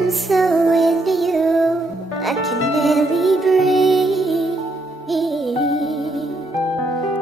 I'm so into you, I can barely breathe.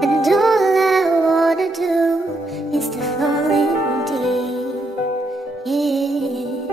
And all I wanna do is to fall in deep. Yeah.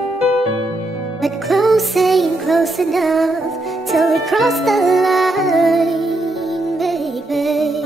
But close ain't close enough till we cross the line, baby.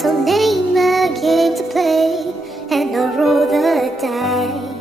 So name a game to play and I'll roll the dice.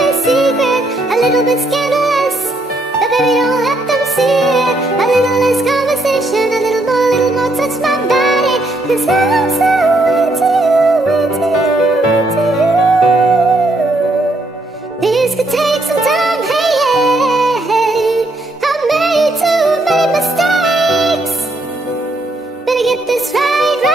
A secret. A little bit scared But maybe I'll let them see it. A little less conversation, a little more, little more. Touch my body. Cause I'm so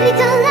baby, don't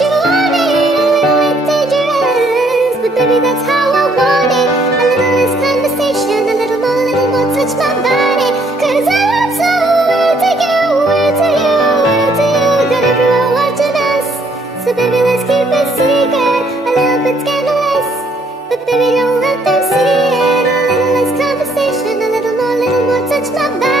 let them see it. A little less conversation, a little more, a little more touch my body.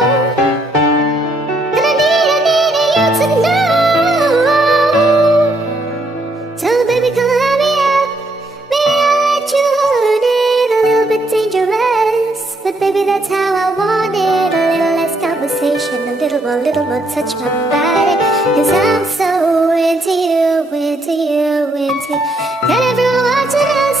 Bit dangerous, but baby, that's how I want it. A little less conversation, a little more, little more touch my body. Cause I'm so into you, into you, into you. Got everyone watching us.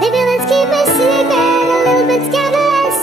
Maybe let's keep it secret. A little bit scandalous,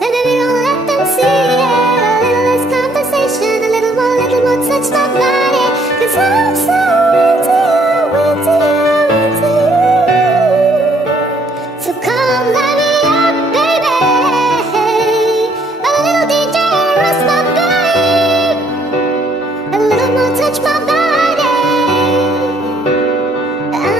but baby, don't let them see it. A little less conversation, a little more, little more touch my body. Cause I'm so